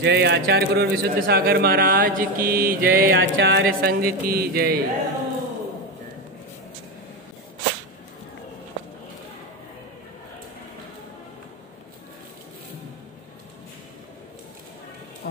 जय। आचार्य गुरु विशुद्ध सागर महाराज की जय आचार्य संघ की जय।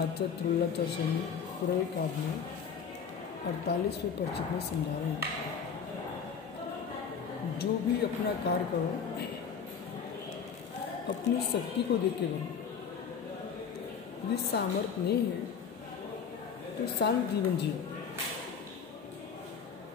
त्रुल्लाचार संघ पूर्वी काव्य में अड़तालीसवें परिचित में समझा रहे हैं जो भी अपना कार्य करो, अपनी शक्ति को देख के करो यदि सामर्थ्य नहीं है तो शांत जीवन जियो।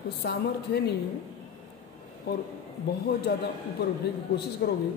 तो सामर्थ्य है नहीं है और बहुत ज़्यादा ऊपर उठने की कोशिश करोगे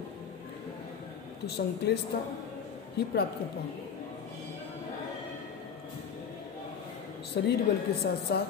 तो संक्लेशता ही प्राप्त कर पाओगे। शरीर बल के साथ साथ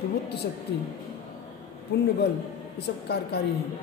प्रभुत्व शक्ति पुण्य बल ये सब कार्यकारी हैं।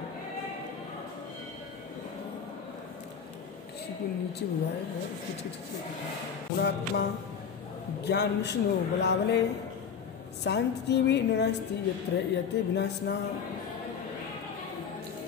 किसी को नीचे जाएगा गुणात्मा, ज्ञान विष्णु, बलावले, शांति भी निरस्ती यत्र यते विनाशना।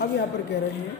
अब यहाँ पर कह रहे हैं,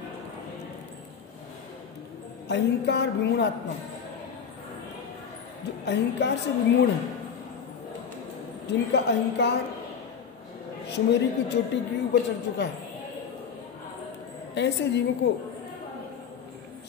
अहिंकार विमूढ़ात्मा। जो अहंकार से विमूढ़ है, जिनका अहंकार सुमेरी की चोटी के ऊपर चढ़ चुका है। ऐसे जीवों को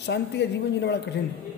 शांति का जीवन जीना बड़ा कठिन है।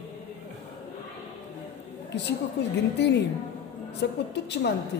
किसी को कुछ गिनती नहीं सबको तुच्छ मानती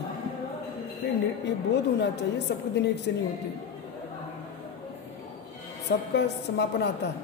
ये बोध होना चाहिए, सबके दिन एक से नहीं होते। सबका समापन आता है।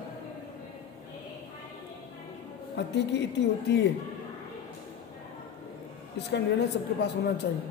अति की इति होती है। इसका निर्णय सबके पास होना चाहिए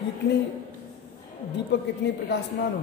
कितनी दीपक कितनी प्रकाशमान हो।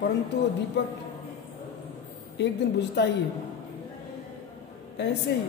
परंतु दीपक एक दिन बुझता ही है। ऐसे ही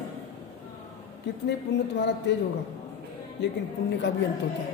कितने पुण्य तुम्हारा तेज होगा, लेकिन पुण्य का भी अंत होता है।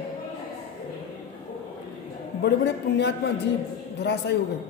बड़े बड़े पुण्यात्मा जीव धराशायी हो गए।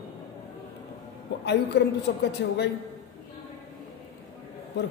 वो आयु क्रम तो सबका अच्छे होगा ही पर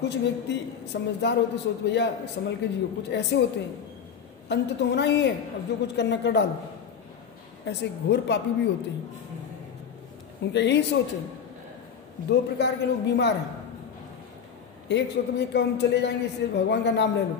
कुछ व्यक्ति समझदार होते सोच भैया, संभल के जियो। कुछ ऐसे होते हैं। अंत तो होना ही है, अब जो कुछ करना कर डालो। ऐसे घोर पापी भी होते हैं। उनका यही सोच है। दो प्रकार के लोग बीमार हैं। एक सोच भैया, कब हम चले जाएँगे? इसलिए भगवान का नाम ले लो।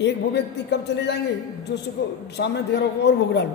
एक वो व्यक्ति, कब चले जाएँगे? जो उसको सामने दे रहा और भोग डालो।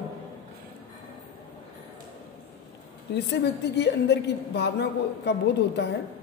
तो इससे व्यक्ति की अंदर की भावना को, का बोध होता है।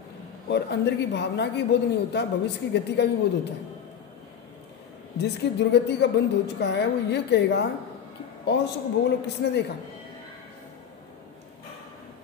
और अंदर की भावना की बोध नहीं होता, भविष्य की गति का भी बोध होता है। जिसकी दुर्गति का बंद हो चुका है, वो ये कहेगा कि और सुख भोग लो किसने देखा?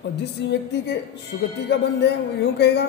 और जिस व्यक्ति के सुगति का बंध है, वो यूँ कहेगा,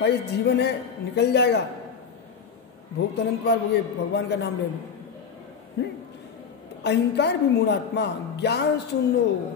भाई जीवन है, निकल जाएगा। भोग तो अनंत भोगे, भगवान का नाम ले लो। हम्म? अहंकार भी मूढ़ात्मा ज्ञान सुन लो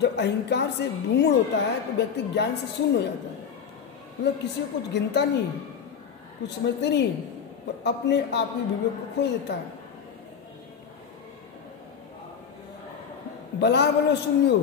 जब अहंकार से मूड होता है तो व्यक्ति ज्ञान से शून्य हो जाता है। मतलब किसी को कुछ गिनता नहीं है, कुछ समझते नहीं है और अपने आप की विवेक को खो देता है। बला बलो शून्य हो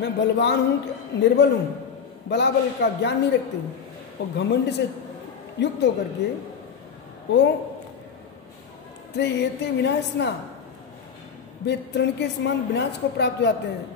मैं बलवान हूँ निर्बल हूँ। बलाबल का ज्ञान नहीं रखते। और घमंड से युक्त होकर के वो त्रेते विनाशना, वे तृण के समान विनाश को प्राप्त हो जाते हैं।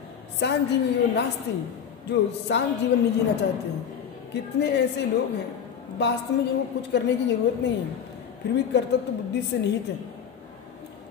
शांत जीवी जो नास्ती, जो शांत जीवन नहीं जीना चाहते हैं। कितने ऐसे लोग हैं, वास्तव में जिनको कुछ करने की ज़रूरत नहीं है, फिर भी कर्तत्व तो बुद्धि से निहित है।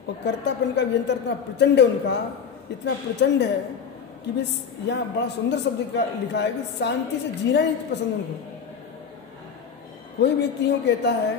और कर्तापन का व्यंतर इतना प्रचंड है उनका, इतना प्रचंड है कि बस यहाँ बड़ा सुंदर शब्द लिखा है कि शांति से जीना नहीं पसंद उनको। कोई व्यक्ति यूँ कहता है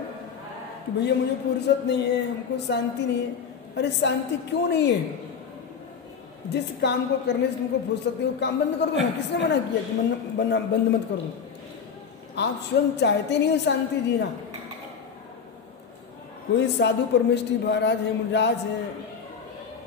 कि भैया मुझे फुर्सत नहीं है, हमको शांति नहीं है। अरे शांति क्यों नहीं है? जिस काम को करने से तुमको फुर्सत नहीं, वो काम बंद कर दो ना। किसने मना किया कि बंद बंद मत कर दो? आप स्वयं चाहते नहीं हो शांति जीना। कोई साधु परमेश्वरी महाराज है, मुनराज है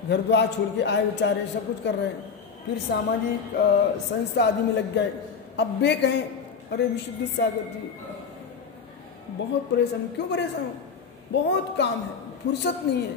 घर द्वार छोड़ के आए बेचारे, सब कुछ कर रहे हैं। फिर सामाजिक संस्था आदि में लग गए। अब बे कहें, अरे विशुद्ध सागर जी, बहुत परेशान क्यों परेशान हो? बहुत काम है, फुर्सत नहीं है,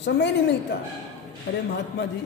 समय नहीं मिलता। अरे महात्मा जी,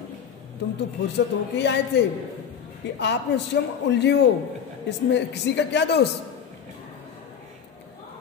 तुम तो फुर्सत होके ही आए थे कि आपने स्वयं उलझे हो। इसमें किसी का क्या दोष?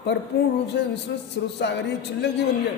पर पूर्ण रूप से विश्व स्रोत सागर चुल्लक जी बन गए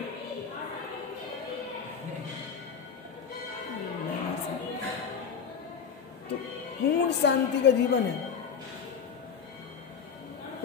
तो पूर्ण शांति का जीवन है।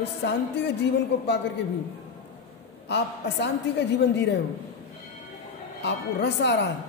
उस शांति के जीवन को पाकर के भी आप अशांति का जीवन जी रहे हो। आपको रस आ रहा है।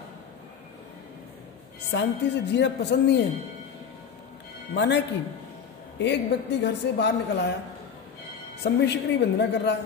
शांति से जीना पसंद नहीं है। माना कि एक व्यक्ति घर से बाहर निकल आया। सम्मिश्री वंदना कर रहा है।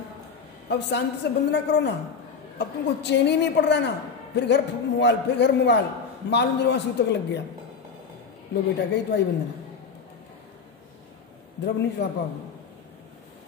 अब शांति से वंदना करो ना। अब तुमको चैन ही नहीं पड़ रहा ना। फिर घर मोबाइल, फिर घर मोबाइल। मालूम जो वहाँ सूतक लग गया। लो बेटा गई तुम्हारी वंदना। द्रव नहीं चला पाओगे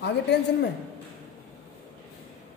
आगे टेंशन में?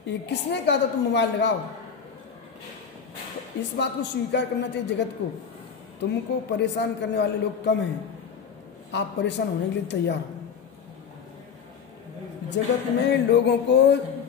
ये किसने कहा था तुम मोबाइल लगाओ? तो इस बात को स्वीकार करना चाहिए जगत को। तुमको परेशान करने वाले लोग कम हैं। आप परेशान होने के लिए तैयार हो। जगत में लोगों को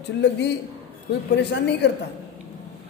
चुल्लक जी कोई परेशान नहीं करता।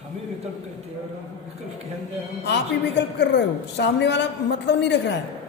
विकल्प करते हैं विकल्प आप ही विकल्प कर रहे हो सामने वाला मतलब नहीं रख रहा है।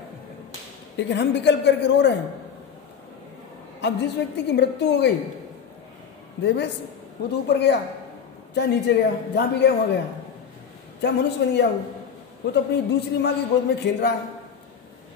लेकिन हम विकल्प करके रो रहे हैं। अब जिस व्यक्ति की मृत्यु हो गई देवेश वो तो ऊपर गया चाहे नीचे गया जहाँ भी गया वहाँ गया। चाहे मनुष्य बन गया वो वो तो अपनी दूसरी माँ की गोद में खेल रहा है।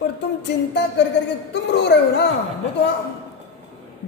पर तुम चिंता कर करके तुम रो रहे हो ना? वो तो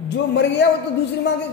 जो मर गया, वो तो दूसरी माँ के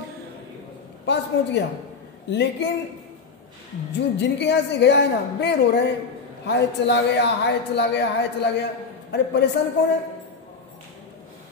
पास पहुँच गया। लेकिन जो जिनके यहाँ से गया है ना, वे रो रहे हैं। हाय, चला गया, हाय, चला गया, हाय, चला गया। अरे, परेशान कौन है?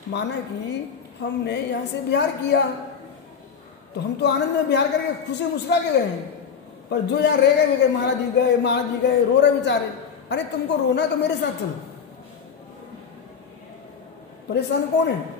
माना कि हमने यहाँ से बिहार किया। तो हम तो आनंद में बिहार करके खुशी मुस्कुरा के गए हैं। पर जो यहाँ रह गए गए, महाराज जी गए, महाराज जी गए, रो रहे बेचारे। अरे, तुमको रोना तो मेरे साथ चलो। परेशान कौन है?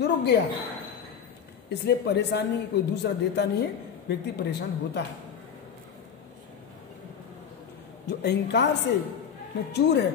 जो रुक गया। इसलिए परेशानी कोई दूसरा देता नहीं है, व्यक्ति परेशान होता है। जो अहंकार से में चूर है,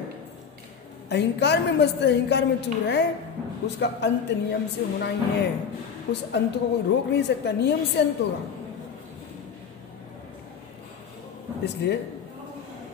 अहंकार में मस्त अहंकार में चूर है, उसका अंत नियम से होना ही है। उस अंत को कोई रोक नहीं सकता, नियम से अंत होगा। इसलिए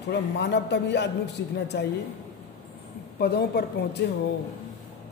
थोड़ा मानवता भी आदमी को सीखना चाहिए। पदों पर पहुँचे हो,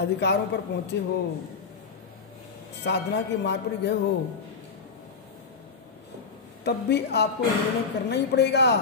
अधिकारों पर पहुँचे हो, साधना के मार्ग पर गए हो, तब भी आपको निर्णय करना ही पड़ेगा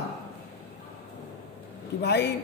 कि भाई,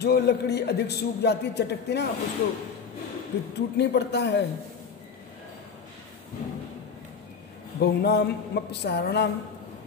जो लकड़ी अधिक सूख जाती, चटकती ना, उसको फिर टूटनी पड़ता है। बहुनाम मपसारणाम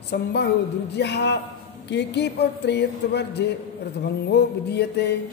संभव दुर्जया के की पर जे रथभंगो विधीयते।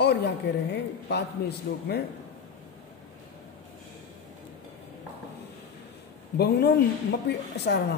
और यहाँ कह रहे हैं, पाँचवें श्लोक में, बहुनम मपि सारणा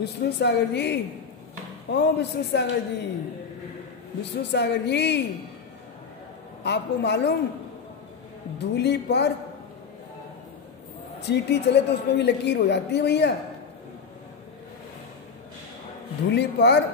विष्णु सागर जी, ओ विष्णु सागर जी, विष्णु सागर जी, आपको मालूम, धूली पर चीटी चले तो उसमें भी लकीर हो जाती है भैया। धूली पर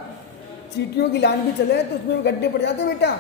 चीटियों की लान भी चले तो उसमें भी गड्ढे पड़ जाते बेटा।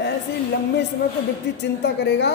ऐसे लंबे समय तो व्यक्ति चिंता करेगा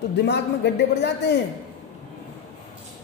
तो दिमाग में गड्ढे पड़ जाते हैं।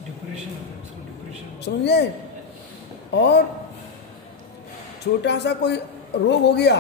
डिप्रेशन डिप्रेशन समझे? और छोटा सा कोई रोग हो गया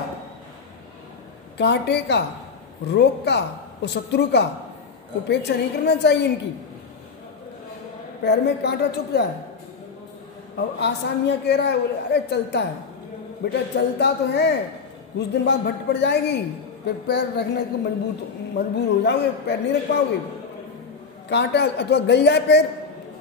कांटे का रोग का और शत्रु का उपेक्षा नहीं करना चाहिए इनकी। पैर में कांटा चुप जाए। और आसानियाँ कह रहा है बोले अरे चलता है। बेटा चलता तो है कुछ दिन बाद भट्ट पड़ जाएगी फिर पैर रखने को मज़बूत मजबूर हो जाओगे पैर नहीं रख पाओगे। कांटा अथवा गल जाए पैर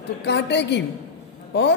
तो कांटे की और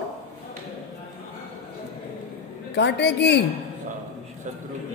कांटे की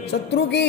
शत्रु की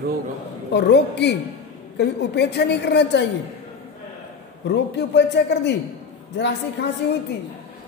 रोग। और रोग की कभी उपेक्षा नहीं करना चाहिए। रोग की उपेक्षा कर दी, जरा सी खांसी हुई थी।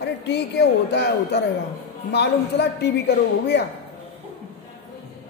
अरे ठीक है, होता है, होता रहेगा। मालूम चला टीबी का रोग हो गया।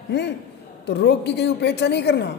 हम्म तो रोग की कहीं उपेक्षा नहीं करना।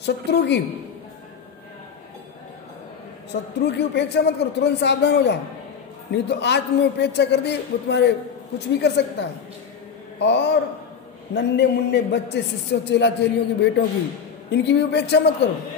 शत्रु की शत्रु की उपेक्षा मत करो, तुरंत सावधान हो जा नहीं तो आज तुमने उपेक्षा कर दी, वो तुम्हारे कुछ भी कर सकता है। और नन्हे मुन्ने बच्चे, शिष्यों चेला चेलियों की, बेटों की, इनकी भी उपेक्षा मत करो।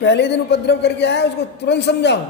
पहले दिन उपद्रव करके आया, उसको तुरंत समझाओ।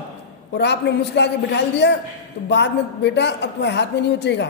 और आपने मुस्कुरा के बिठा दिया तो बाद में, बेटा, अब तुम्हारे हाथ में नहीं बचेगा।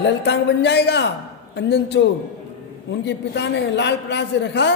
ललतांग बन जाएगा, अंजन चोर। उनके पिता ने लाल पराग से रखा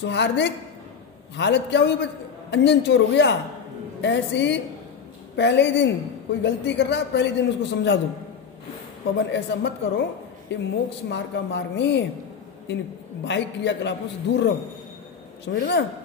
सुहार्दिक हालत क्या हुई? अंजन चोर हो गया। ऐसे ही पहले ही दिन कोई गलती कर रहा, पहले दिन उसको समझा दो। पवन, ऐसा मत करो ये मोक्ष मार्ग का मार्ग नहीं है। इन भाई क्रियाकलापों से दूर रहो। समझ रहे ना?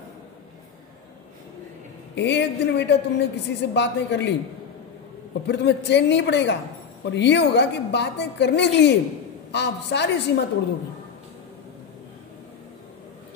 एक दिन बेटा तुमने किसी से बातें कर ली, और फिर तुम्हें चैन नहीं पड़ेगा। और ये होगा कि बातें करने के लिए आप सारी सीमा तोड़ दोगे।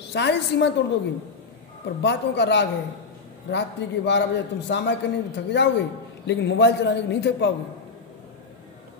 सारी सीमा तोड़ दोगे, पर बातों का राग है। रात्रि के बारह बजे तुम सामा करने में थक जाओगे, लेकिन मोबाइल चलाने के नहीं थक पाओगे।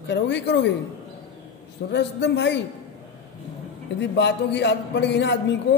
करोगे करोगे। सुन रहे भाई, यदि बातों की आदत पड़ गई ना आदमी को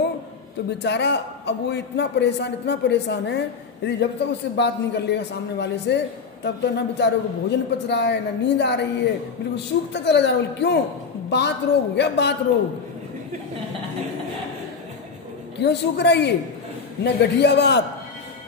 तो बेचारा अब वो इतना परेशान इतना परेशान है यदि जब तक उससे बात नहीं कर लेगा सामने वाले से तब तो ना बेचारे को भोजन पच रहा है ना नींद आ रही है। बिल्कुल सूखता चला जा रहा है। क्यों? बात रोग हो गया बात रोग। क्यों सूख रही है? न गठिया बात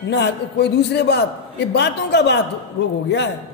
न कोई दूसरे बात। ये बातों का बात रोग हो गया है।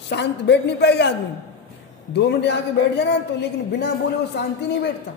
शांत बैठ नहीं पाएगा आदमी। दो मिनट आके बैठ जाना तो लेकिन बिना बोले वो शांति नहीं बैठता।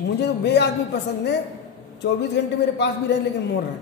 मुझे तो बे आदमी पसंद है। चौबीस घंटे मेरे पास भी रहे, लेकिन मोर रहे।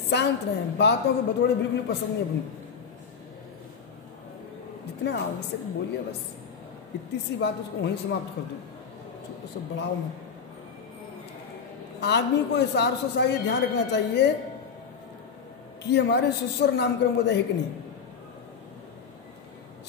शांत रहे, बातों के बतौड़े बिल्कुल पसंद नहीं अपनी। जितना आवश्यक बोलिए बस, इतनी सी बात उसको वहीं समाप्त कर दो। उसे बढ़ाओ मत। आदमी को इस आर से ये ध्यान रखना चाहिए कि हमारे सुस्वर नामकरण उदय है कि नहीं।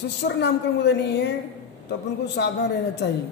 सुस्वर नामकरण उदय नहीं है तो अपन को सावधान रहना चाहिए।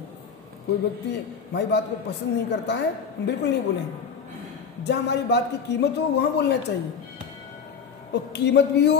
कोई व्यक्ति हमारी बात को पसंद नहीं करता है, हम बिल्कुल नहीं बोलेंगे जहाँ हमारी बात की कीमत हो, वहाँ बोलना चाहिए। और कीमत भी हो,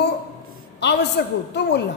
आवश्यक हो तो बोलना।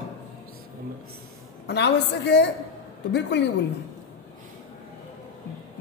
अनावश्यक है तो बिल्कुल नहीं बोलना।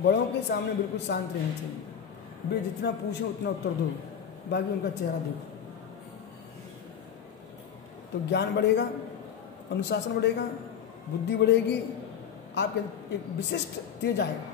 बड़ों के सामने बिल्कुल शांत रहना चाहिए। वे जितना पूछे, उतना उत्तर दो। बाकी उनका चेहरा देखो। तो ज्ञान बढ़ेगा, अनुशासन बढ़ेगा, बुद्धि बढ़ेगी आपके एक विशिष्ट तेज आएगा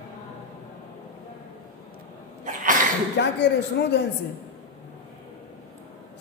क्या कह रहे सुनो ध्यान से।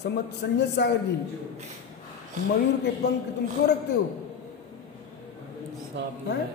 समझ संजय सागर जी मयूर के पंख तुम क्यों रखते हो? हैं?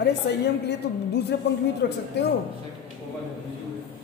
अरे संयम के लिए तो दूसरे पंख भी तो रख सकते हो।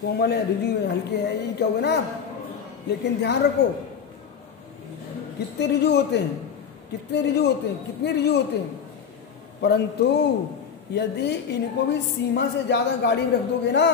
कोमल है रिजु है हल्के हैं यही क्या होगा ना? लेकिन ध्यान रखो कितने रिजु होते हैं? कितने रिजु होते हैं? कितने रिजु होते हैं? परंतु यदि इनको भी सीमा से ज़्यादा गाड़ी में रख दोगे ना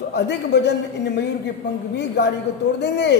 तो अधिक वज़न इन मयूर के पंख भी गाड़ी को तोड़ देंगे।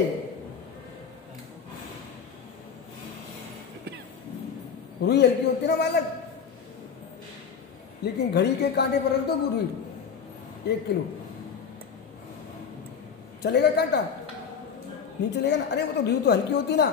रुई हल्की होती ना बालक? लेकिन घड़ी के कांटे पर रख दो रुई एक किलो। चलेगा कांटा? नहीं चलेगा ना? अरे वो तो रुई तो हल्की होती ना।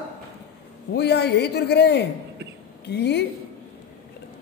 वो यहाँ यही तो लिख रहे हैं कि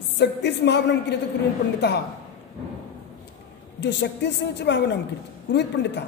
शक्ति महावनम कृत कुरुन पंडिता। जो शक्ति से महावनम कृत कुरुत पंडिता।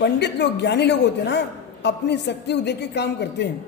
पंडित लोग, ज्ञानी लोग होते हैं ना, अपनी शक्ति को देख के काम करते हैं।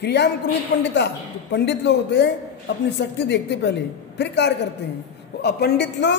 क्रिया में क्रोध पंडिता जो पंडित लोग होते हैं, अपनी शक्ति देखते पहले, फिर कार्य करते हैं। वो अपंडित लोग,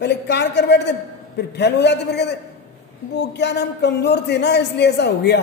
पहले कार्य कर बैठते, फिर फेल हो जाते, फिर कहते, वो क्या नाम कमज़ोर थे ना, इसलिए ऐसा हो गया।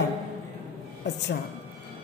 अच्छा।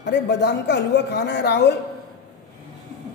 अरे बादाम का हलवा खाना है, राहुल।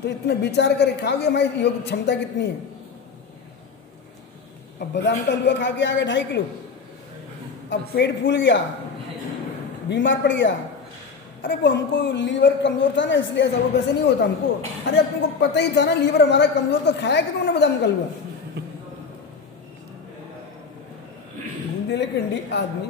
तो इतना विचार कर खाओगे हमारी योग क्षमता कितनी है? अब बादाम का हलवा खा के आ गए ढाई किलो। अब पेट फूल गया, बीमार पड़ गया। अरे वो हमको लीवर कमज़ोर था ना, इसलिए ऐसा वो वैसे नहीं होता हमको। अरे अब तुमको पता ही था ना, लीवर हमारा कमज़ोर तो खाया कि तुमने बादाम का हलवा? दिले कंडी आदमी।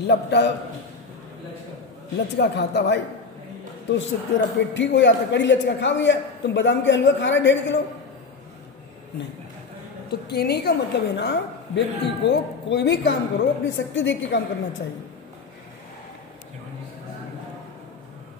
लपटा, लचका खाता भाई। तो उससे तेरा पेट ठीक हो जाता कड़ी लचका खा भैया तुम बादाम के हलवा खा रहे डेढ़ किलो? नहीं। तो कहने का मतलब है ना व्यक्ति को कोई भी काम करो अपनी शक्ति देख के काम करना चाहिए।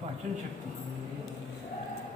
पाचन शक्ति।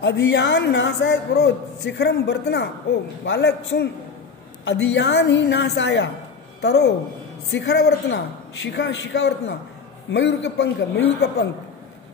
अधियान नाशाय क्रोध शिखरम वर्तना ओ बालक सुन। अधियान ही नाशाया तरो शिखर वर्तना शिखा शिखा वर्तना मयूर के पंख मयूर का पंख।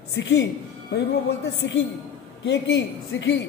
सिखी मयूर को बोलते सिखी, केकी, सिखी।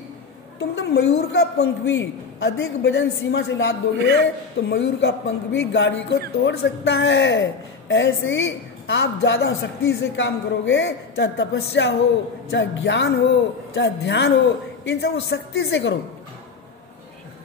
तुम तो मयूर का पंख भी अधिक वज़न सीमा से लाद दोगे तो मयूर का पंख भी गाड़ी को तोड़ सकता है। ऐसे ही आप ज़्यादा शक्ति से काम करोगे, चाहे तपस्या हो, चाहे ज्ञान हो, चाहे ध्यान हो, इन सब शक्ति से करो।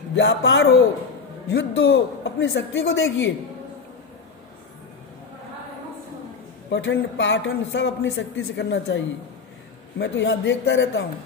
व्यापार हो, युद्ध हो, अपनी शक्ति को देखिए। पठन, पाठन सब अपनी शक्ति से करना चाहिए। मैं तो यहाँ देखता रहता हूँ।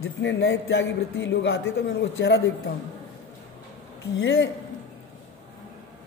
जितने नए त्यागी वृत्ति लोग आते तो मैं उनको चेहरा देखता हूँ। कि ये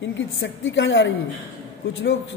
इनकी शक्ति कहाँ जा रही है? कुछ लोग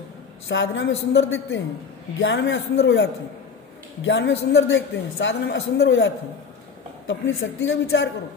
साधना में सुंदर दिखते हैं, ज्ञान में असुंदर हो जाते हैं। ज्ञान में सुंदर देखते हैं, साधना में असुंदर हो जाते हैं। तो अपनी शक्ति का विचार करो।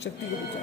शक्ति का विचार